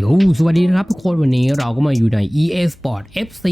โยสวัสดีนะครับทุกคนวันนี้เราก็มาอยู่ใน EA Sport FC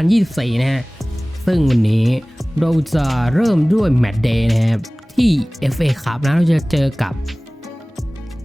2024 นะฮะ ซึ่งวันนี้เราจะเริ่มด้วยแมตช์เดย์นะครับที่ FA ครับนะ เราจะเจอกับ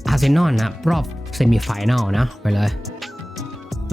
อาร์เซนอลนะรอบเซมิไฟแนลนะไปเลย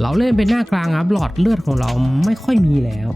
เราเล่นเป็นหน้ากลางครับ หลอดเลือดของเราไม่ค่อยมีแล้ว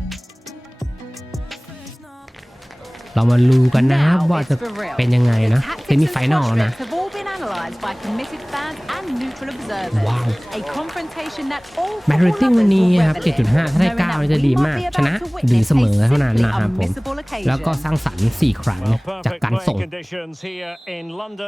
เรามาดูกันนะครับว่าจะเป็นยังไงนะ เซมิไฟแนลแล้วนะ have all been analysed by committed fans and neutral observers. Wow. A confrontation that all แมตช์เรตติ้ง football วัน lovers นี้ will ครับ revel in, 7.5 ถ้าได้ knowing 9 that จะดี we มาก will be ชนะ about to หรือ witness เสมอ a เท่านั้น simply นะครับผม unmissable occasion. แล้วก็สร้างสรรค์ 4 ครั้งจากการส่งร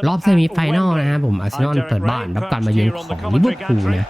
รออบบเซเซมิมิไฟไฟแนแนลลนะนะคครัรับบผมผม อาอาร์ร์เซเซนนออลลเปิเปิดดบ้าบ้านนรัรับบกาการรมามาเยืเยืออนนขขอองงลิลิเวเวออร์ร์พูพูลลนะนะ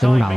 ซึ่ซึ่งงเรา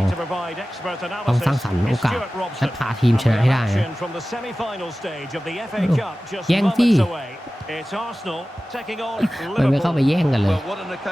เราต้องสร้างสรรค์โอกาสและพาทีมชนะให้ได้นะแย่งที่มันไม่เข้าไปแย่งกันเลย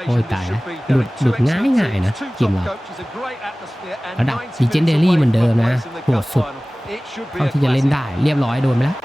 โอ้ยตายแล้วหลุดหลุดง่ายง่ายๆนะทีมเราระดับ Legendary เหมือนเดิมนะโหดสุดเท่าที่จะเล่นได้เรียบร้อยโดนไปแล้ว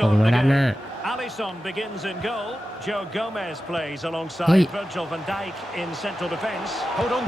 ส่งมาด้านหน้า Alisson begins in goal. Joe Gomez plays alongside Oi. Virgil van Dijk in central defence.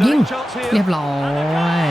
ยิงเรียบร้อย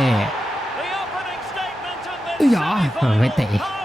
The opening statement of เอ้ย this เหรอเออไม่เตะ semi-final. How important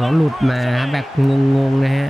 เราหลุดมาแบบงงๆนะฮะ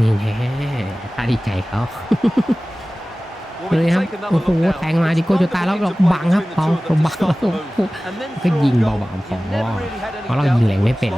นี่แน่ถ้าดีใจเขาเลยครับ โอ้โห แทงมาดิโก้จะตายแล้วเราบังครับเปาเราบังแล้วโอ้โหก็ยิงเบาๆพอเพราะเรายิงแรงไม่เป็น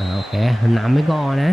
อ่าโอเคนำไม่ก่อนนะ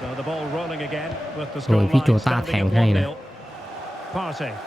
So the ball rolling again with the โอ้ย scoreline พี่โจต้า standing แทง at ให้นะ 1-0. Partey. Trying to open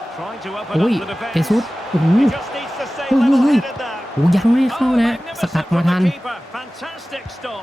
โอ้ย up the เจ defence. สุดโอ้โห He just needs to stay Ui, ui, ui. level-headed there. โอ้ยังไม่เข้า Oh, นะ สกัด magnificent มา from ทัน the keeper. Fantastic stop.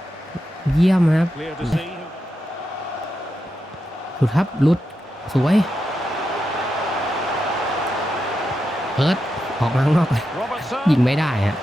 เยี่ยมครับ Clear to see. สุดครับลุดสวยเอิร์ดออกมาข้างนอกไป Robertson. ยิงไม่ได้ฮะ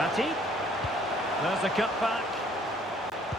Matty. There's the cut back.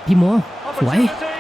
พี่โมสวย Opportunity.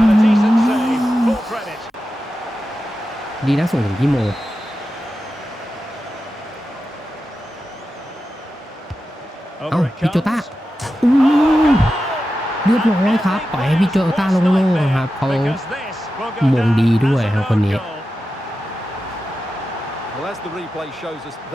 And a decent save. Full credit. ดีนะส่งถึงพี่โม Over Oh, it พี่โจต้า comes. อู้เรียบร้อยครับ ปล่อยให้พี่โจต้าโล่งๆครับเขา Because this will go มง down ดี as ด้วย an ครับคนนี้ own goal.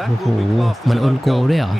โอ้โหมันโอนโกลด้วยเหรอ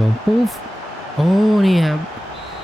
มองปุ๊บโอ้นี่ครับ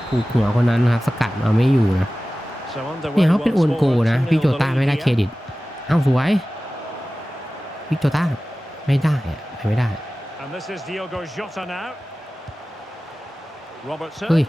ผูกหัวคนนั้นนะครับ สกัดมาไม่อยู่นะ So underway เนี่ยเขาเป็นโอน once โก more. นะ2-0พี่โจต้า the ไม่ได้ lead เคร here. ดิต เอ้าสวย พี่โจต้าไม่ได้อะไปไม่ได้ And this is Diogo Jota now. Robertson. เฮ้ย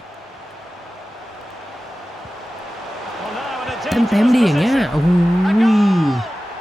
Well, now in a เต็มเต็มๆดิอย่างเงี้ย dangerous โอ้โห position. A goal!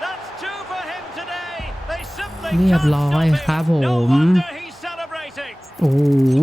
That's two for him today. They simply เรียบ can't ร้อย stop it. ครับผม No wonder he's celebrating. โอ้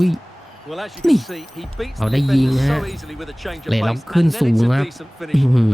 ย นี่เอาเอาได้ได้ยิยิงงนะนะฮะฮะเลเลยยเราเราขึ้ขึ้นนสูสูงงคครัรับบอื้อหือ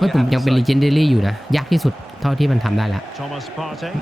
เฮ้ยผมยังเป็นเล legendary อยู่นะ ยากที่สุดเท่าที่มันทำได้ละ Thomas Partey.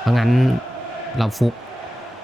เพราะงั้นเราฟุก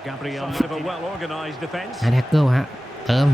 Gabriel Bit of a well-organised defence. นะแท็กเกิลฮะ เติม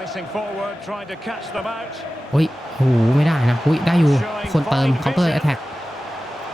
Racing forward, trying to catch them out. โอ้ยโอ้โหไม่ได้นะอุ้ยได้อยู่ คนเติมเคาน์เตอร์แอตแทก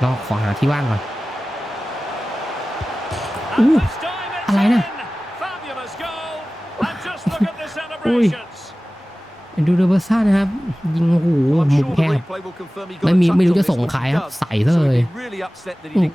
เราขอหาที่ว่างก่อน And Ooh. this time it's Alay na. in. Fabulous goal. And just look at the celebrations. ดูเดอร์เบอร์ซ่านะครับ ยิงโอ้โหมุมแคบไม่มีไม่รู้จะส่งใครครับ ใส่ซะเลยอื้อ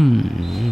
หือ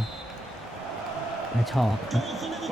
น่าชอบ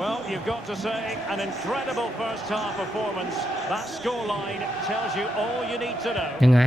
Well, you've got to say, an incredible first half performance. That scoreline tells you all you need to know. ยังไง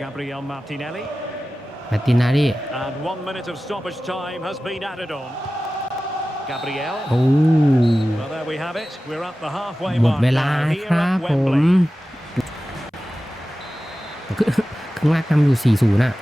Gabriel Martinelli. มาตินารี And one minute of stoppage time has been added on. Gabriel. โอ้ Well, there we have it. We're at the halfway หมด mark เวลา now ค here รับ at ผม Wembley. ครึ่งแรกนำอยู่ 4-0 น่ะ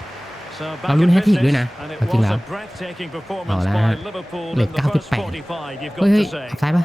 So back เราลุ้น in แฮตทริก business, ด้วยนะ and it จริง was แล้ว a breathtaking performance เอาละ by ฮะ Liverpool เหลือ in the first 98 45, you've เฮ้ย got เฮ้ย to say. ออฟไซด์ปะ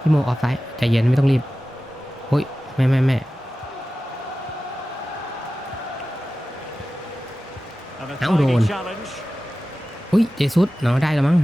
พี่โมออฟไซด์ใจเย็นไม่ต้องรีบ เฮ้ยแม่แม่แม่ And a Áo tiny đồn. challenge. เฮ้ยเจสุดเนาะได้แล้วมั้ง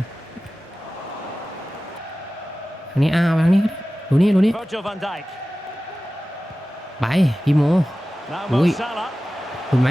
ทางนี้อ้าวทางนี้ก็ได้ดูนี่ดูนี่ Virgil van Dijk. ไปพี่โม Now Ui. Mo Salah. หลุดไหม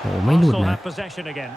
โอ้ไม่หลุด Arsenal นะ have possession again.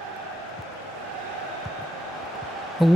โอ้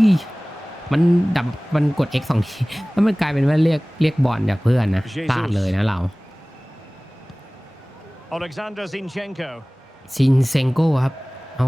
ยมันดับมันกด X สองทีแล้วมันกลายเป็นว่าเรียกเรียกบอลจากเพื่อนนะ Jesus พลาดเลยนะเรา Alexander Zinchenko. ซินเซงโก้ครับ เอา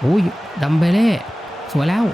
โอ้ยดัมเบเล่สวยแล้ว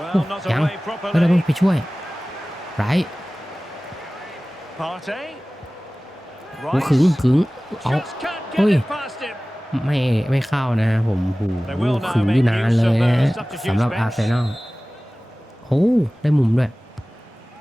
Well, not Young. away เฮ้ยเราต้อง properly. ไปช่วยไร Partey. โอ้ขึง Rice. ขึงเอา Just can't get Oi. it past him. ไม่ไม่เข้านะผมโอ้ They โห will now ขึงอยู่นานเลยนะ make use of the substitutes สำหรับ bench. อาร์เซนอลโอ้ได้มุมด้วย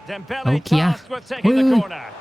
Dembele Đâu kìa. tasked with taking the Ui, ui. corner. โอ้โห Oh, เรา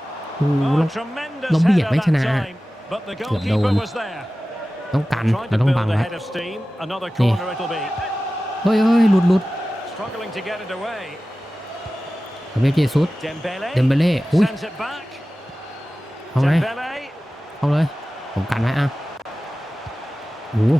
tremendous เราเบียด header ไม่ that ชนะ time, But the เกือบโด goalkeeper น was there. ต้องกัน Trying เรา to ต้องบัง build ไว้ ahead of steam. Another Nè. corner it'll be. เฮ้ยเฮ้ยหลุดหลุด Struggling to get it away. ผมเรียกเจซุส Dembele เดมเบเล่อุ้ย sends it back. เอาไง Dembele. เอาเลยผมกันไว้อะโอ้โห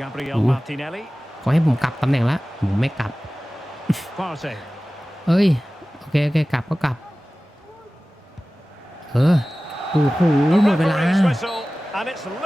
Gabriel Ủa. Martinelli. ขอให้ผมกลับตำแหน่งละผมไม่กลับ Partey. เอ้ยโอเคโอเคกลับก็กลับ เออโอ้โหหมดเวลา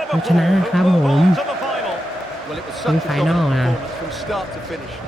เราชนะครับผมเป็นไฟนอลนะ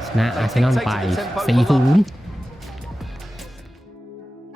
ชนะอาร์เซนอลไป4 0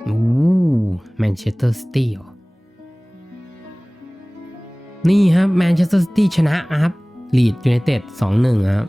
โอ้แมนเชสเตอร์ซิตี้นี่ครับแมนเชสเตอร์ซิตี้ชนะครับลีดยูไนเต็ด2-1ครับ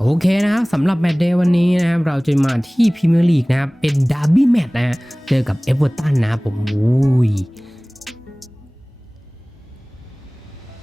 โอเคนะครับสำหรับแมตช์เดย์วันนี้นะครับเราจะมาที่พรีเมียร์ลีกนะครับเป็นดาร์บี้แมตช์นะฮะเจอกับเอเวอร์ตันนะครับผมอุ้ย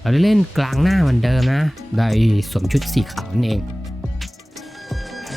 เราได้เล่นกลางหน้าเหมือนเดิมนะ ได้สวมชุดสีขาวนั่นเอง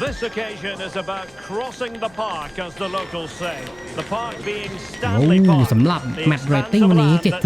This occasion is about crossing the park, as the locals say. The park being โอ้ Stanley Park. สำหรับ The แมตช์เรตติ้ง expanse วัน of นี้ land that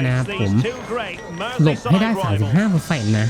7.5 นะครับ separates ผม these two great หลบให้ได้ Merseyside rivals. 35%นะ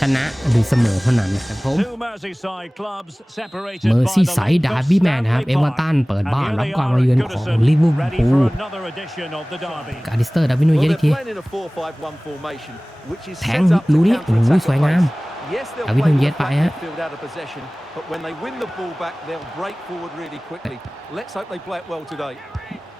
ชนะหรือเสมอเท่านั้นนะครับผม Two Merseyside clubs separated เมอร์ by ซี่ the ไซด์ length ดา of ร์บี้แมนครับ Stanley เอเวอร์ Park. ตันเปิด And บ้าน here รับ they การ are มา at เยือนของ Goodison, ลิเวอร์ ready พู for ล another edition of the derby. การดิสเตอร์ดาร์วินนูเย Well, อีกที they're playing in a 4-5-1 formation, which is Thắng, set up to Luni. counter-attack Ui, xoáy the ngang. pace. Yes, they'll David play Nunez the bại flat á. midfield out of possession, but when they win the ball back, they'll break forward really quickly. Let's hope they play it well today.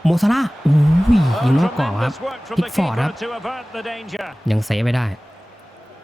โมซาร่าห์อุ้ย Oh, ยิงนอกกรอบครับ tremendous work from พิ the กฟอร์ดครับ keeper to avert the danger. ยังเซฟไม่ได้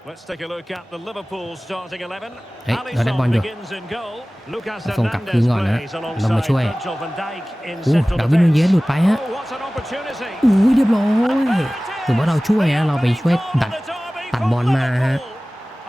Let's take a look at the Liverpool starting 11. เฮ้ยเราได้บอล Alisson อยู่ begins in goal. Lucas ส่งกลับคืน Hernandez ก่อนนะ plays เรามา alongside ช่วย Virgil van Dijk in อู้ central ดาร์วินนูเย defence. หลุดไปฮะ Oh, what an opportunity. อุ้ยเรียบร้อยถือว่าเราช่วยนะ เราไปช่วยดัด The derby ตัด from บอลมาฮะ Liverpool.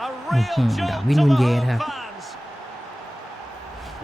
A อื้อ real หือ jolt ดาร์วิน to นูเย all ครับ fans.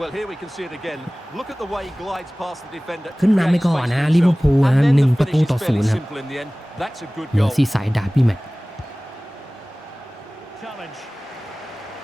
Well, here we can see it again. Look at the way he glides past the defender. ขึ้นนำไปก่อนนะ creates ลิ space เวอ for ร์พูล himself. นะ And then หนึ่ง the ประตู finish ต่อ is ศู fairly นย์ครับ simple in the end. That's a good เมอ goal. ร์ซี่ไซด์ดาร์บี้แมตช์ Challenge. Almost at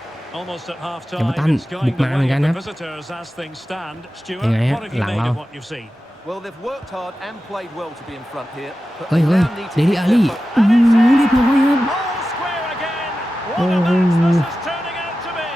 half เอเวอร์ตัน time. It's บุ going ก the มาเหมือน way กัน of นะ the visitors as things stand. Stuart, ยังไงฮะ what have you หลัง made เรา of what you've seen? Well, they've worked hard and played well to be in front here. But เฮ้ย they เฮ้ย now need to เดลิ keep อา their รี่ fo- โอ้โหเรียบร้อยครับ All square again. What Oh. a match this is turning out to be.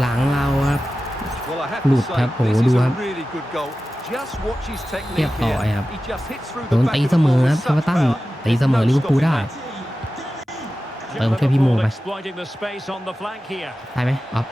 หลังเราครับ Well, I have หลุ to ด say, ครับโอ้โห this ดู is ครั a บ really good goal. Just watch his เรีย technique บร้อย here. ครับ He just hits through โด the น back ตี of เส the มอ ball ครั with บเอเวอ such ร์ตัน power. ตีเสมอ There's ลิ no เวอร์พูล stopping ได้ that. เติมช่วยพี่โมไป exploiting the space on the flank here. ได้ไหมออฟ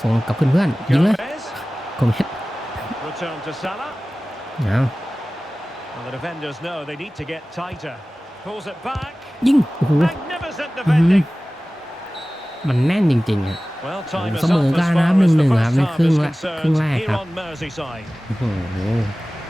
ส่งกลับขึ้นเพื่อนยิงเลย Gomez. คมเฮ็ด Return to Salah. เอา And the defenders know they need to get tighter. Pulls it back. ยิงโอ้โห Magnificent defending. มันแน่นจริงๆอะ Well, time is เสมอ up กัน as นะครับ far as the 1-1 first ครับใน half ครึ่ง is ละครึ่ง concerned แรก here ครับ on Merseyside. โอ้โห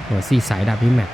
หัวซีสายดาบพี่แม็ก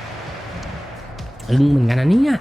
อึ้งเหมือนกันนะเนี่ย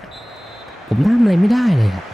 ผมทำอะไรไม่ได้เลยอะ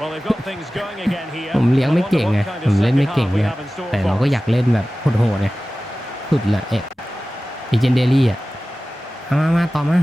Well, they've got things going again here. ผมเลี้ยงไม่เก่งไง I wonder what kind ผม of เล่นไม่ second เก่ง half we เนี่ย have in store แต่ for เราก็ us. อยากเล่นแบบโหดๆไงสุดละเอ๊ะดิเจนเดลี่อะเอามามาต่อมา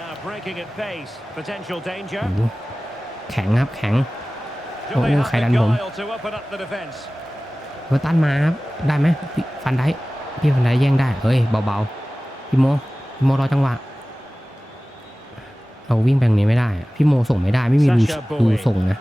Now breaking at pace. Potential โอ้ danger. โหแข็งครับแข็ง Do Oh, they have ใครดั the นผม guile to open up the defence? เวอร์ตันมาครับได้ไหมพี่ฟันได้พี่ฟันได้แย่งได้เฮ้ยเบาๆพี่โมพี่โมรอจังหวะ เราวิ่งแบงนี้ไม่ได้อะพี่โมส่งไม่ได้ไม่มีรู Sacha Boey รูส่งนะ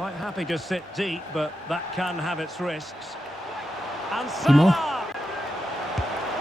Quite happy to sit deep, but that can have its risks. And Timo. Salah!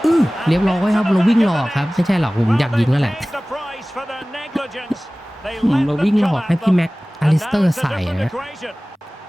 อื้อเรียบร้อยครับ เราวิ่งหลอกครับ ไม่ใช่หรอกผมอยากยิงนั่นแหละ Well, they've paid the price for their negligence. They อืม let เรา them วิ่งหล come อกให้ at พี่ them. แม็กอ And ลิสเตอ now ร์ it's a ใส่ different นะ equation.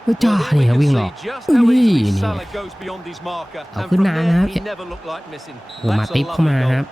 เฮ้ยจ้า Well, here นี่ we ครับ can วิ่งหลอก see just อุ้ how ย easily นี่ Salah goes beyond his marker. Ở And cứ from nã there, nè. he never looked like missing. โอ้มา That's a ติ๊บเข้า lovely มา goal. ครับ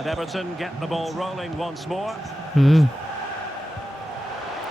And Everton get the ball rolling once more. อืม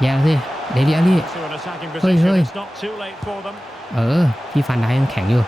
แย่แล้วสิเดลิอารี่ To an attacking Hơi, position, hơi. it's not too late for them. เออ พี่ฟันได้ยังแข็งอยู่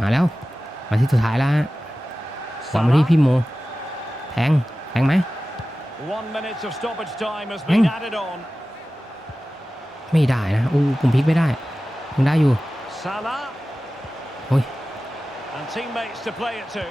มาแล้ว มาที่สุดท้ายแล้วฮะบอลมาที่ Salah. พี่โม แทง แทงไหม One minute of stoppage time has Anh. been added on. ไม่ได้นะอู้ผมพลิกไม่ได้ยังได้อยู่ Salah. Ôi. And teammates to play it to.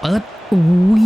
เปิดอุ้ย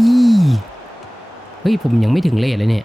เฮ้ย ผมยังไม่ถึงเลทเลยเนี่ย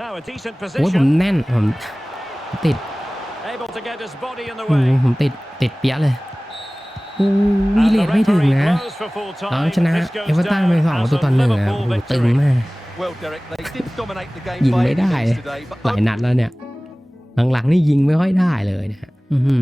Now a decent โอ้ยผม position. แน่นผมติด Able to get his body in the อืม way. ผมติดติดเปียะเลยอู้ย And เล the ทไม่ถึง referee นะ blows for full เรา time. ชนะ This goes เอเวอร์ตัน down ไปสองประตู as ต่อ a หนึ่งอะ Liverpool โอ้โหตึง victory. มาก Well, Derek, they didn't dominate the game ยิง by ไม่ any ได้ means today, but หลายนัดแล้วเนี่ย หลังๆนี่ยิงไม่ค่อยได้เลยนะฮะอื้อหื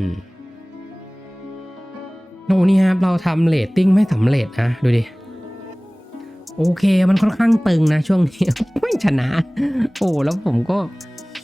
อ โน่นี่ครับเราทำเลตติ้งไม่สำเร็จนะดูดิโอเคมันค่อนข้างตึงนะช่วงนี้ไม่ชนะ โอ้แล้วผมก็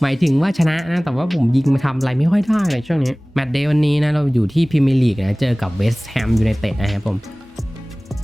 หมายถึงว่าชนะนะ แต่ว่าผมยิงมาทำอะไรไม่ค่อยได้ในช่วงนี้ แมตช์เดย์วันนี้นะ เราอยู่ที่พรีเมียร์ลีกนะ เจอกับเวสต์แฮมยูไนเต็ดนะครับผม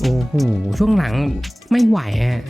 โอ้โห ช่วงหลังไม่ไหวฮะ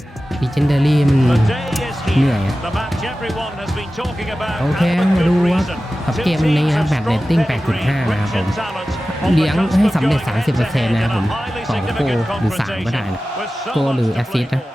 ดิเจนเดอรี่มัน The day is เหนื่อย here. อะ The match everyone has been talking about. โอเค and with มาดู good ว่า reason. กับ Two เกมวันนี้ teams นะ of แบตเรต strong ติ้ง pedigree, 8.5 นะครับผม rich in talent, on the เลี้ยง cusp ให้ of สำเร็จ going 30%นะครับผม head-to-head in a สอง highly โกล significant หรือสามก็ได้นะ confrontation with so โกลหรือ much แอ to สซิส play นะ for.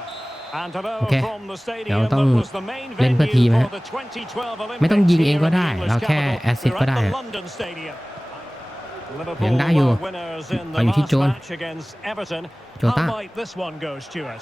And to know โอเค from the stadium เดี๋ยวต้อง that was the main เล่นเพื่อ venue ทีม for ฮะ the 2012ไม่ต้องยิงเองก็ Olympics ได้ here in the เรา English แค่ capital. แอสซิส We're ก็ at ได้ the อะ London Stadium. ยังได้อยู่ Liverpool were winners in เอา the อยู่ที่ last โจน match against Everton. โจต้า How might this one go, Stuart?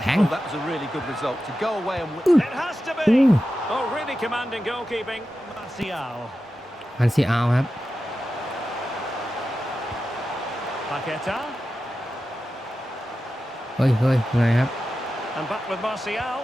แทง well, that was a really good result. To go away and win. It has to อู้ be. Oh, really commanding goalkeeping. Martial. มันซีอาครับ Paqueta. เฮ้ยเฮ้ยไงครับ And back with Martial.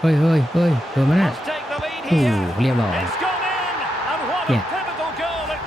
เฮ้ยเฮ้ยเฮ้ยโดนไหมน่ะ Let's take the lead โอ้ here. เรียบร้อย It's gone in.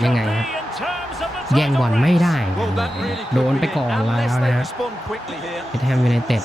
ยัง could ไง be ครับ in terms of the แย่งบอล title ไม่ race. ได้ Well, that really โด could น be ไป it, ก่อนแล้ว unless นะ they ฮะ respond quickly here. เวสต์แฮมยูไนเต็ด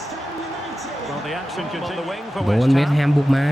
Well, the action continues. on the wing for โดน West เวสต์แฮ Ham. มบุกมา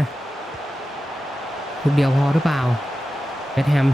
ลูกเดียวพอหรือเปล่าเวสต์แฮม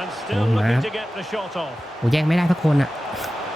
And still Oh, looking man. to get the shot off. โอ้แย่งไม่ได้สักคนอะ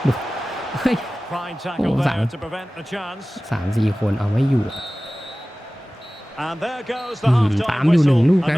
ดูเฮ้ย Fine tackle Oh, there Zhang. to prevent the chance. สามสี่คนเอาไม่อยู่อะ And there goes the อืม half-time ตามอยู่หนึ่ง whistle. ลูกนะ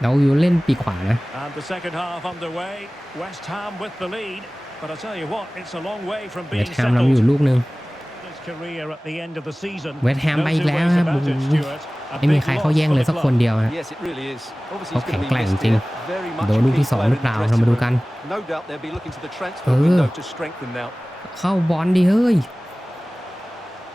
Another 45 minutes. เราอยู่เล่นปีกขวานะ And the second half underway. West Ham with the lead. But I tell you what, it's a long way from เว being สต์แฮมนำอยู่ settled. ลูกหนึ่ง His career at the end of the season. เวสต์แฮม No ไปอีก two แล้ว ways ครับ about โอ้ it, โห Stuart. A ไม่มี big ใครเขา loss แย่ง for เลย the สัก club. คนเดียวฮะ Yes, it really is. Obviously, เขา he's แข็ง going to แก be ร่ง missed จริง here. Very much โดน a ลูก key ที่สอง player ห in รือเป the ล่า dressing เรามาดู room. กัน No doubt they'll be looking to the transfer Ừ. window to strengthen now. เข้าบอลดีเฮ้ย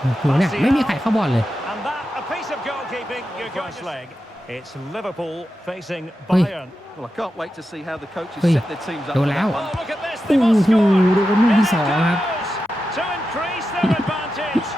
โอ้โหเนี่ยไม่มีใครเข้าบอลเลย And that, a piece of goalkeeping, your first leg. It's Liverpool facing Ui. Bayern. Well, I can't wait to see how the coaches Ui. set their teams up Đồ for láo. that Oh, one. look at this. โอ้ They must โห score. โดนลูก In ที่ it สองครับ goes to increase their advantage.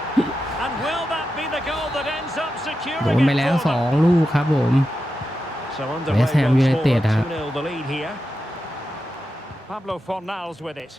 And will that be the goal that ends up โด securing นไป it แล้ว for สอ them? งลูกครับผม So underway West Ham once United, more, huh? 2-0 the lead here. Pablo Fornals with it.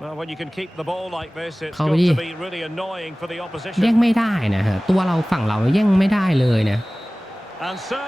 Well, when you can keep the ball like this, it's Không got đi. to be really annoying for the แย่ง opposition. ไม่ได้นะฮะตัวเราฝั่งเราแย่งไม่ได้เลยนะ And so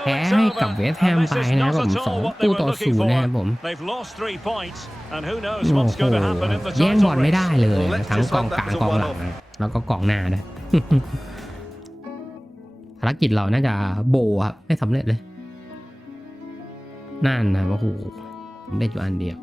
แพ้ it's ให้ over. กับเวสต์แฮม And this ไป is นะ not ผม at สอง all what ตู้ they ต่อ were ศู looking นย์นะครับผ for. ม They've lost three points, and who knows โอ้ what's โห going to happen in the แย่งบอ title ลไม่ race. ได้เลย Well, นะ let's ทั้ง just กอง hope กลาง that was a กองหลัง one-off. นะแล้วก็กองหน้าด้วยภารกิจเราน่าจะโบครับไม่สำเร็จเลยนั่นนะโอ้โหสำเร็จอยู่อันเดียว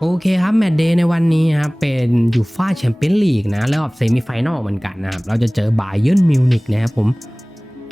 โอเคครับแมตช์เดย์ในวันนี้ครับเป็นยูฟ่าแชมเปี้ยนลีกนะแล้วแบบเซมิไฟแนลเหมือนกันนะครับเราจะเจอบาเยิร์นมิวนิกนะครับผมโ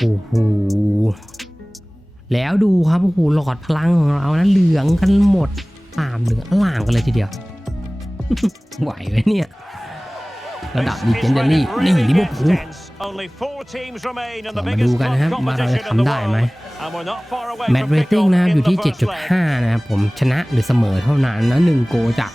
อ้โหแล้วดูครับโอ้โหหลอดพลังของเรานะเหลืองกันหมดตามเหลืองอล่ามกันเลยทีเดียว ไหวไหมเนี่ยระดับดีเจนเดอรี่นี่ลิเวอร์พูลมาดูกันนะครับว่าเราจะทำได้ไหมแมตช์เรตติ้งนะครับอยู่ที่ 7.5 นะครับผมชนะหรือเสมอเท่านั้นนะหนึ่งโกจาก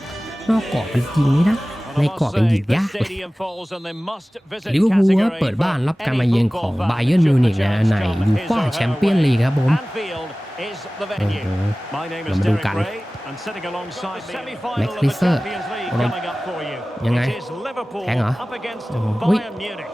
นอกกรอบมันยิงไม่ได้ ใน I กรอบ must มัน say, ยิง this ยากเลย stadium falls and they must visit ลิเวอร์พูล category เปิดบ้าน for รับการ any มาเยือนของ football บาเยิร์น fan มิว should นิก the นะ chance ใน come ยู his ฟ่า or her แชมเปี้ยน way. ลีกครับผม Anfield is the โอ้ venue. โห My name เรา is มาดู Derek กัน Ray, and sitting alongside me, semi-final of the McAllister Champions League เอา coming up for you. ยังไง It is Liverpool แทงเหรอ up against โอ้โหอุ๊ย Bayern Munich.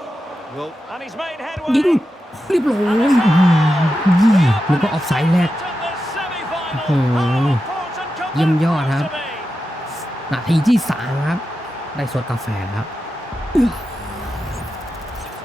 Well, And he's made ยิง headway. เรียบร้อยอืมแล้วก็ออฟไซด์แรก To the semi-final. โอ้โห How important could เยี่ยม that ยอด prove ครับ to be? นาทีที่สามครับ ได้สดกาแฟแล้วครับ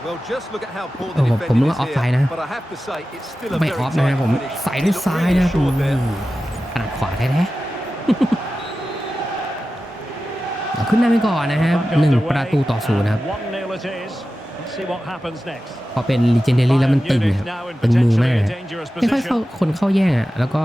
Well, just look at how poor โอ้ the โหผมนึก defending ว่า is ออฟไซด์ here. นะ But I have to say, it's still a ไม่ very ออฟนะ tight ผม finish. ใส่ He ด้วย looked ซ้าย really นะ sure there. ขนาดขวาแท้ๆเอาขึ้นนำไปก่อนนะครับ Back หนึ่ง underway, ประตูต่อศูนย์นะครับ and 1-0 it is. Let's see what happens next. พอเป็นลีเจนเดอรี่แล้วมันตึง Bayern ครับ Munich now in ตึงมือมาก potentially ค a รับ dangerous ไม่ค่อยเข้า position. คนเข้าแย่งอะแล้วก็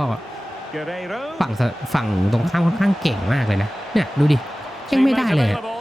Guerreiro. ฝั่งสฝั่งตรงข้ามค่อนข้างเก่งมากเลยนะเนี่ยดูดิยังไม่ได้เลยอะ Teammates available.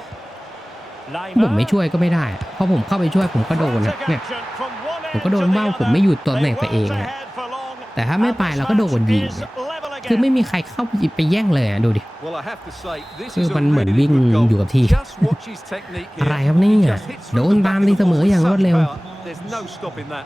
ผมไม่ช่วยก็ไม่ได้อะเพราะผมเข้าไปช่วยผมก็โดนนะ Frantic เนี่ย action from one ผมก็โดน end to the ว่าวผม other. ไม่อยู่ตัวตำแหน่ง They ตัวเอง weren't อะ ahead for long. แต่ถ้าไม่ไปเราก็โดนยิง Is เนี่ย level again. คือไม่มีใครเข้าไปแย่งเลยอะดูดิ Well, I have to say, this คือ is a มันเหมือน really วิ่ง good goal. อยู่กับที่ Just watch his technique อะไร here. ครับเนี่ย He just hits โด through น the ตาม back ตี of เส the มอ ball อย่าง with รวด such เร็ว power. There's no stopping that.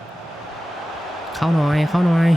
เข้าหน่อยเข้าหน่อย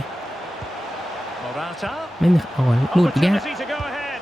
Morata. ไม่มีเอาก่อนหลุดอีกแล้ว Opportunity to go ahead.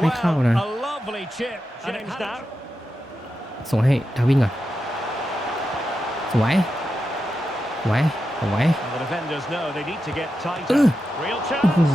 ไม่เข้านะ Well, a lovely chip. James now. ส่งให้ดาวินก่อน สวย สวย สวย And the defenders know they need to get Uh. tighter. Real chance.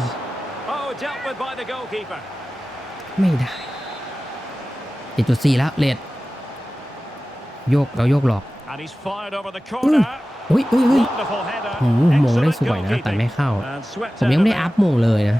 Oh, dealt with by the goalkeeper. ไม่ได้เจ็ดจุดสี่แล้วเลดโยกเราโยกหลอก And he's fired over the corner. อุ้ยอุ้ยอุ้ย Wonderful header. โอ้โหมงได้ Excellent สวยนะแต่ไม่ goalkeeping. เข้า And swept ผมยังไม่ได้ out อั of พโมงเลยนะ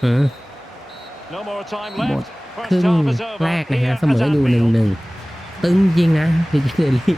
เออ there. No more time หมด left. ครึ่ First ง half is over. แรกนะฮะ Here เสมอ at อยู่หนึ่ง Anfield. หนึ่งตึงจริงนะดิจิเทอรี่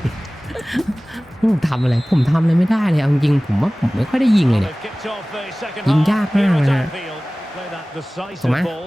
ผมทำอะไร ผมทำอะไรไม่ได้เลยเอาจริงๆผมว่าผมไม่ค่อยได้ยิงเลยเนี่ย They've kicked off the second ยิง half ยาก here มาก at นะฮะ Anfield. Play that decisive ถูกไหม ball.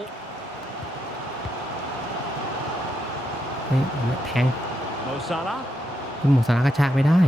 เฮ้ยแทง Mo Salah. หมวกสาระกระชากไม่ได้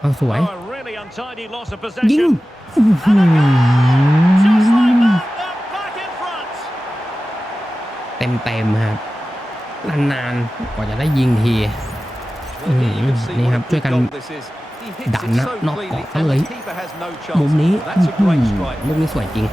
เอาสวย Oh, a really untidy loss of ยิง possession. อื้อหือ Just like that, they're back in front. เต็มเต็มๆครับนานๆกว่าจะได้ยิงที Well, here you can see Ni what a hap good ช่วยกัน goal this is. He hits ดัน it นะ so นอกกรอบ cleanly ซะ and เลย the keeper has no chance. มุมนี้ That's a great อื้อ strike. ลูกนี้สวยจริง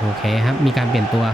โอเคครับ มีการเปลี่ยนตัว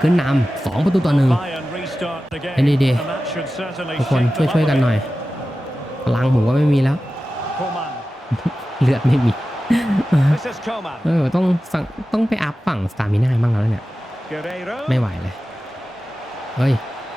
ขึ้นนำสองประตูต่อหนึ่ง Bayern restart the game. เล่นดี And that should certainly ทุกคน shake ช่วย them ช่วย up กัน a หน่อย bit. พลังผมก็ไม่มีแล้ว Coman. เลือดไม่มี This is Coman. เออต้องสั่งต้องไปอัพฝั่งสตามิน่าบ้างแล้วเนี่ย Guerreiro. ไม่ไหวเลย เฮ้ย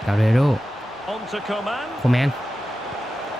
กาเรโร On to Coman. โคแมน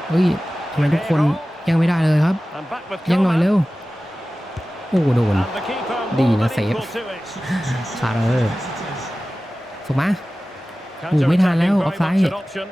เฮ้ยทำไมทุกคนยังไม่ได้เลยครับ And back with ยังหน่อย Coman. เร็ว โอ้โดน And the keeper Đi more nó than xẹp. equal to it. คาร์เรอร์ส่งมา Ủa, mới tha léo, Counter-attacking, very offside. much an option.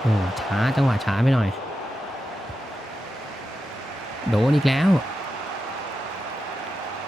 โอ้ช้าจังหวะช้าไปหน่อย โดนอีกแล้ว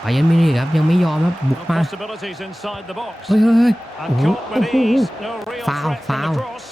ไปยันมินิครับยังไม่ยอมครับบุก No มา possibilities inside the box. เฮ้ยเฮ้ยเฮ้ย And โอ้โห caught โอ้ with โห ease. No real Foul, threat from foul. the cross.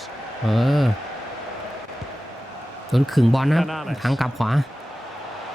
เออโดนขึงบอลนะครับ Canales ทางกลับขวา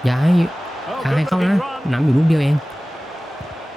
อย่าให้ Oh, อย่าให้ good เข้านะ looking run. น้ำอยู่ลูกเดียวเอง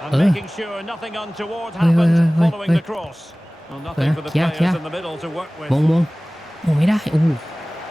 And Ờ. making sure nothing untoward Ơi, ơi, happened ơi, ơi, following ơi. the cross. Well, nothing Ờ, for the kìa, players kìa. in the middle to work with. มงมงมงไม่ได้โอ้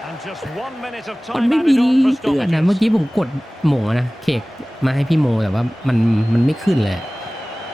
โห And just one minute of มัน time ไม่ added มี on for เตือนนะเมื่อ stoppages. กี้ผมกดหมงอะนะเคกมาให้พี่โมแต่ว่ามันมันไม่ขึ้นเลย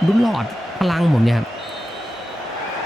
ดูหลอดพลังผมเนี่ยครับ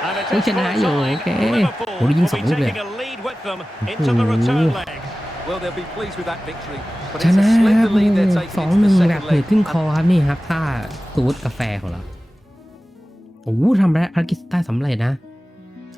And it Ôi, is chân full hái rồi, time. ok. Liverpool Ủa, đi will dính be sổng luôn kìa. taking a lead with them into the Ủa. return leg. Well, they'll be pleased with that victory. But ช it's นะ a ครับ slender lead they're taking สอง into หนึ่ง the แบบ second เหนือ leg. ขึ้นคอครับนี่ครับถ้าสูตรกาแฟของเราโอ้โหทำภารกิจได้สำเร็จนะ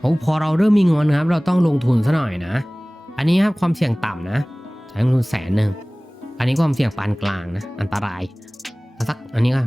โอ้พอเราเริ่มมีเงินครับ เราต้องลงทุนซะหน่อยนะ อันนี้ครับความเสี่ยงต่ำนะใช้ลงทุนแสนหนึ่งอันนี้ความเสี่ยงปานกลางนะ อันตรายสักอันนี้ก็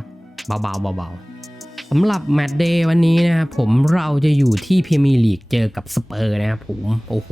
เบาๆเบาๆสำหรับแมตช์เดย์วันนี้นะครับผมเราจะอยู่ที่พรีเมียร์ลีกเจอกับสเปอร์นะครับผมโอ้โห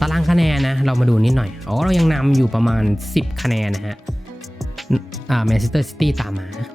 ตารางคะแนนนะ เรามาดูนิดหน่อยอ๋อเรายังนำอยู่ประมาณ 10 คะแนนนะฮะอ่าแมนเชสเตอร์ซิตี้ตามมานะ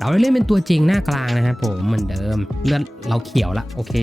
เราได้เล่นเป็นตัวจริงหน้ากลางนะครับผมเหมือนเดิมเลือดเราเขียวละโอเค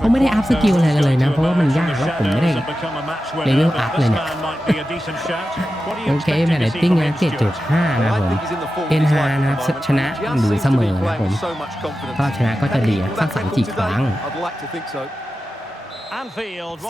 เขาไม่ได้อัพสกิลอะไรกันเลยนะ เพราะว่ามันยากแล้วผมไม่ได้เลเวลอัพเลยเนี่ยโอเคแมตติ้งนะ7.5 นะผมเอ็นฮานะชนะหรือเสมอนะผมถ้าชนะก็จะดีสักสามสี่ครั้ง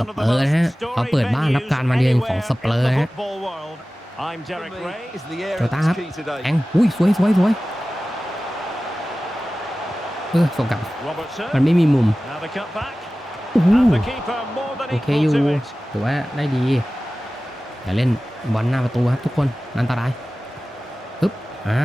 สเปอร์นะฮะเขาเปิดบ้านรับการมาเยือนของสเปอร์นะฮะโจต้าครับแองอุ้ยสวยสวยสวย เออส่งกลับ Robertson. มันไม่มีมุม Now the cut back. โอ้โห And the keeper more than โอเค equal อยู่ to it. ถือว่าได้ดีอย่าเล่นบอลหน้าประตูครับทุกคนอันตรายปึ๊บอ่า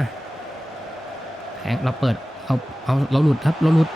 แทงเราเปิดเอาเอาเราหลุดครับเราหลุด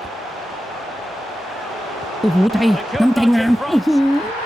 โอ้โหใจน้ำใจงามโอ้โห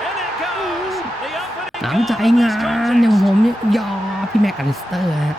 In it goes. The opening น้ำใจ goal งา is มอย่าง contest. ผมเนี่ยยอพี่แม็กอลิสเตอร์ฮะ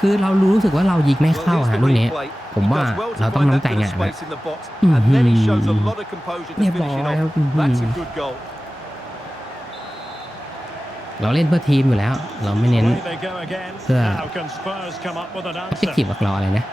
คือเรารู้สึกว่าเรายิงไม่ Well, เข้า here's ฮะ the ลูกนี้ replay. ผม He ว่า does well to เราต้อง find น้ำ that ใจ bit of งามนะ space in the box, อื้อ and หื then อ he shows a lot of composure to เรียบ finish ร้อย it ครับ off. อื้อหือ That's a good goal. เราเล่นเพื่อทีมอยู่แล้ว เราไม่เน้น Away they go again. Yeah. Now can Spurs come up with an จะ answer? ขีบอักรออะไรนะ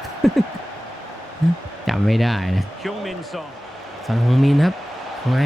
จำไม่ได้นะ Kyung Min Song. สันฮงมินครับไง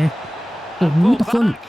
โอ้โห Pulled ตะคน back.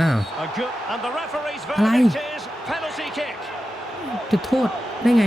อ้าว A good, and the จุดโทษได้ไง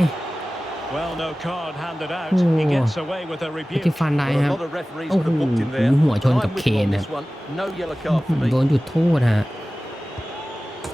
Well, no card handed out. Oh. He gets away with a ไอ้ที่ rebuke. ฟันได้ Well, ค a รับ lot of referees โอ้ would โห have booked him there. หัวชน But กับ I'm with เคน him on นะ this one. No yellow card for me. โดนจุดโทษฮะ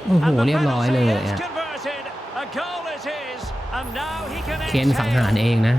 โอ้โห And the เรียบร้อยเลย penalty is อะ converted. A goal is his, and now he can เคนสังหาร exhale. เองนะ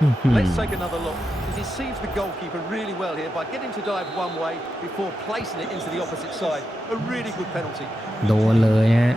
อื้อหือ Let's take another look. He deceives the goalkeeper really well here by getting to dive one way before placing it into the opposite side. A really good penalty. โดนเลยฮะ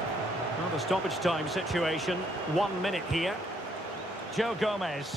Well, the stoppage time situation. One minute here. Joe Gomez.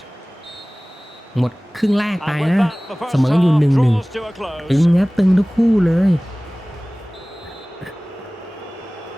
หมดครึ่งแรกไป And with นะ that, the เส first มออยู่หนึ่ง half หนึ่ง draws to a ตึง close. ครับตึงทุกคู่เลย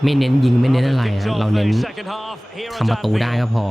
ไม่เน้นยิงไม่เน้นอะไร Kicked นะ off เรา the เน้น second half here at ทำประตูได้ก็ Anfield. พอ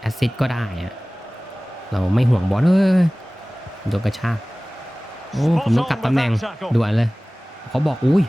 แอสซิสต์ก็ได้อะเราไม่ห่วงบอลเอ้ยโดนกระชากโอ้ผมต้องกลับตำแหน่งด่วนเลย เขาบอกอุ้ย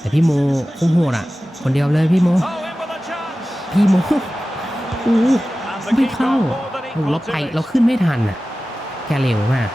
แต่พี่โมคงโหดอะ คนเดียวเลยพี่โม พี่โมอู้ And the ไม่ keeper เข้า more than โอ้ equal เราไป to it. เราขึ้นไม่ทันอะแกเร็วมาก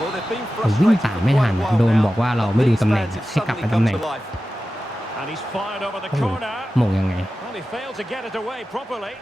Well, they've been ผมวิ่ง frustrated ตาม for ไม่ทัน quite a while โดน now. บอกว่าเราไม่ดู These ตำแหน่ง fans have ให้กลับไป suddenly ตำ come แหน่ง to life. And he's fired over the โอ้โห corner. หม่งยังไง Well, he failed to get it away properly.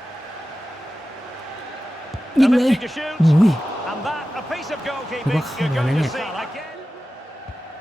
ยิงเลย Lifting to shoot. โอ้ย And that, a piece of goalkeeping Wah, you're going ano to yan? see again.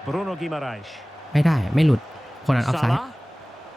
Bruno Guimaraes. ไม่ได้ไม่หลุดคนนั้นออฟไซด์ Salah.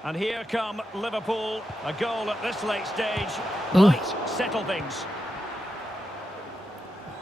And here come Liverpool. A goal at this late stage Oh. might settle things.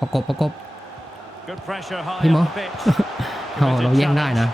ประกบประกบ Good pressure high Hey, on Mo. the pitch. เราเราแย่งได้นะ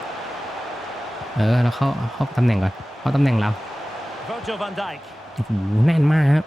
เออเราเข้าเข้าตำแหน่งก่อนเข้าตำแหน่งเรา Virgil van Dijk. โอ้โหแน่นมากครับ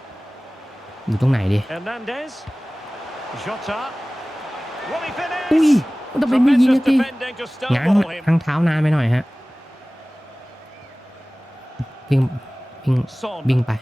อยู่ตรงไหนดี Hernandez. Jota. Will he finish? อุ้ยมันต้องเป็นไม่ยิง Tremendous นะที defending to ง้าง stonewall him. ทางเท้านานไปหน่อยฮะ วิ่งวิ่ง Son. วิ่งไป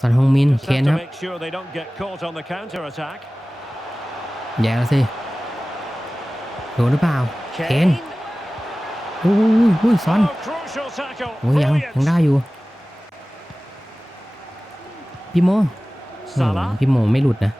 สันฮงมิน Just เคน have ค to รับ make sure they don't get caught on the counter attack. แย่แล้วสิโดนหรือเปล่าเคน Kane. โอ้ยโอ้ยซ้อน Oh, crucial tackle. โอ้ยยัง Brilliant. ยังได้อยู่พี่โมโอ้ Salah. พี่โมไม่หลุดนะ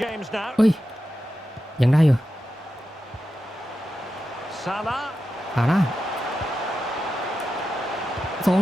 James now. เฮ้ยยังได้อยู่ Salah. ฟาร่าทรง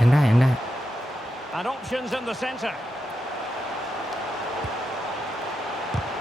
ยังได้ยังได้ And options in the centre.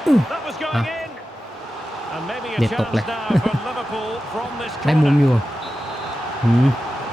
Ooh. That was going Ah. in. And maybe a Liệt tục chance này. now for Liverpool from this ได้มุม corner. อยู่อืม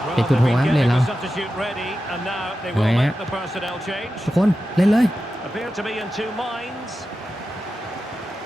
Well, Liệt tục they've hổ been áp getting lên the nào. substitute ready, and now they will Này á. make the personnel change. ทุกคนเล่นเลย Appear to be in two minds.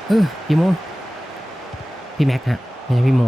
เออพี่โมพี่แม็กฮะไม่ใช่พี่โม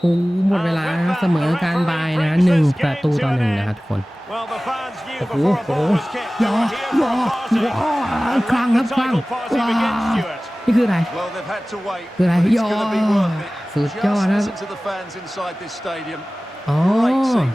โอ้หมดเวลาเสมอการบายนะหนึ่งประตูต่อหนึ่งนะครับทุกคน Well, the fans knew โอ้โห before a โอ้โห ball was kicked. ย They อ were here ย for อ a party. ยอ And ครั้ง when ครับ the ครั้ง title party ว้า begins, Stuart. นี่คืออะไร Well, they've had to wait. คืออะไร but it's ยอ gonna be worth it. สุดยอด Just นะ listen to the fans inside this stadium. อ๋อ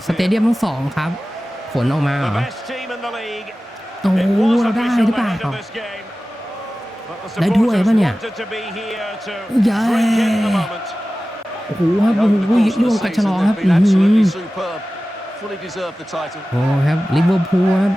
สเตเดียมทั้งสองครับ ผลออกมาเหร The อ best team in the league. โอ้ It was เราได้ห official รือเปล่า ahead of this game. But the ได้ถ้วย supporters ปะเนี่ย wanted to อ้โหครับ And โอ้ over โห the course of ร่ว the มกันฉล season, องครับ they've อื been อหือ absolutely superb. Fully deserved the title. โอ้ครับลิเวอร์พูลครับ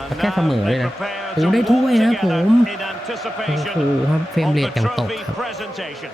And แค่เสม now อเลย they นะ prepare โอ้ to ได้ walk ถ้วยนะผม together in โอ้ anticipation โหครับเฟรม of เร the ทยังตก trophy ครับ presentation.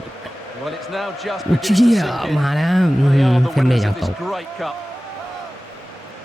Well, it's now just อุย beginning เชี่ย to sink in. มาแล้วอื They ม are the เฟรมเรท winners ยัง of ต this ก great cup.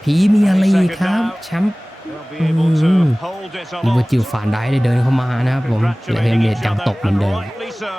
พรีเมียร์ลีกครับแชมป์ They'll be able to Mm. hold it ลิเวอ aloft. ร์จิลฟานได้ได้เดินเข้ามานะครับผมและเฟรม Congratulating เรท each ยังต other, กเหมือน and เดิม rightly so.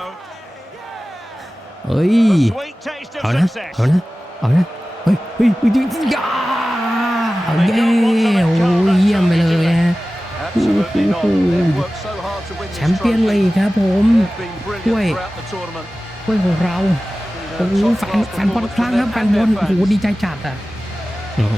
เอ้ย The sweet taste เอา of นะ success. เอานะ เอานะ เฮ้ยเฮ้ยเฮ้ยยาเย้โอ้ยเยี่ยมไปเลยนะ Absolutely not. Ooh. They've worked so hard to win แช this มเปี้ยน trophy. ลีกครับผม They've been brilliant Wait. throughout the tournament. ถ้วยของเราโอ้โหแฟนแฟนบอลครั้งครับแฟนบอลโอ้โหดีใจจัดอะโอ้โห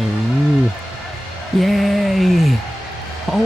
เย้โอ้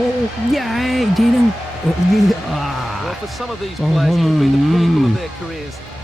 เย้อีกทีหนึงโอ้ยอ่า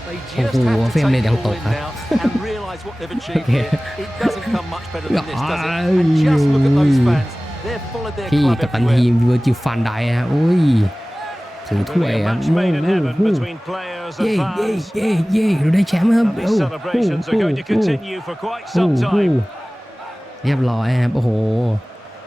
Well, for some of these Oh, players, it will be the pinnacle mm. of their careers. They just Oh, have to phim này take it đang all tụt in hả? now and realise what they've achieved Okay. here. It doesn't come much better than this, does it? Ai, And just look at those ui. fans. They've followed their พี่ club กับตันที everywhere. มเวอร์จิฟันไดฮะอุ้ยถือถ้วย Really a ครับ match โอ้ made in โห heaven โอ้โห between players เย้ and เย้ fans. เย้เย้เราได้แชมป์ครับ And โอ้ these โห celebrations โอ้ are โห going to continue for quite โอ้ some โห time. เรียบร้อยครับโอ้โห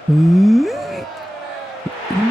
อื้อ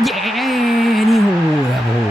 เย้นี่โอ้โหครับโอ้โห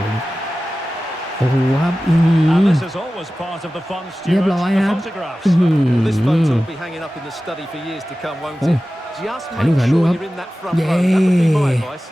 โอ้โหครับอืม And this is always part of the fun, เรียบ Stuart. ร้อย The ครับ photographs. อื้อหือ Well, this photo will be hanging up in the study for years to come, won't Oh. it? Just ถ่ายรู make ปถ่ายรูป sure ครับ you're in that front row. That would be my Yay. advice.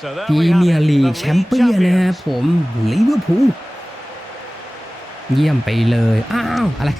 So there พรี we have เมียร์ it, ลี the กแชมเปี้ยน league นะครับ champions. ผมลิเวอร์พูลเยี่ยมไปเลย อ้าว อะไร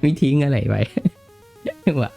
ไม่ทิ้งอะไรไปวะ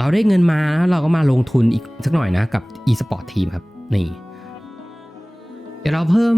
เราได้เงินมาแล้วเราก็มาลงทุนอีกสักหน่อยนะกับ e-sport team ครับนี่เดี๋ยวเราเพิ่ม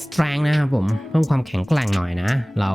strength นะครับผม เพิ่มความแข็งแกร่งหน่อยนะ เรา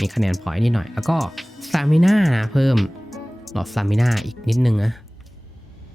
มีคะแนนพอยต์นิดหน่อย แล้วก็ stamina นะเพิ่มหลอด stamina อีกนิดนึงนะ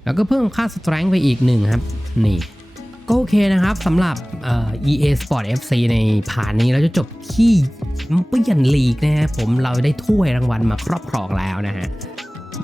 แล้วก็เพิ่มค่า strength ไปอีกหนึ่งครับ นี่ก็โอเคนะครับสำหรับ EA Sport FC ในผ่านนี้เราจะจบที่เปียนลีกนะครับผมเราได้ถ้วยรางวัลมาครอบครองแล้วนะฮะ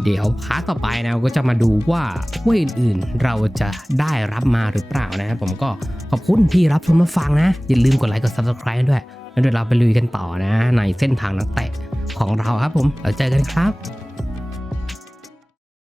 เดี๋ยวพาร์ทต่อไปนะก็จะมาดูว่าห้วยอื่นๆเราจะได้รับมาหรือเปล่านะครับผมก็ขอบคุณที่รับชมมาฟังนะ อย่าลืมกดไลค์กด Subscribe ด้วย แล้วเดี๋ยวเราไปลุยกันต่อนะ ในเส้นทางนักเตะของเราครับผมเราเจอกันครับ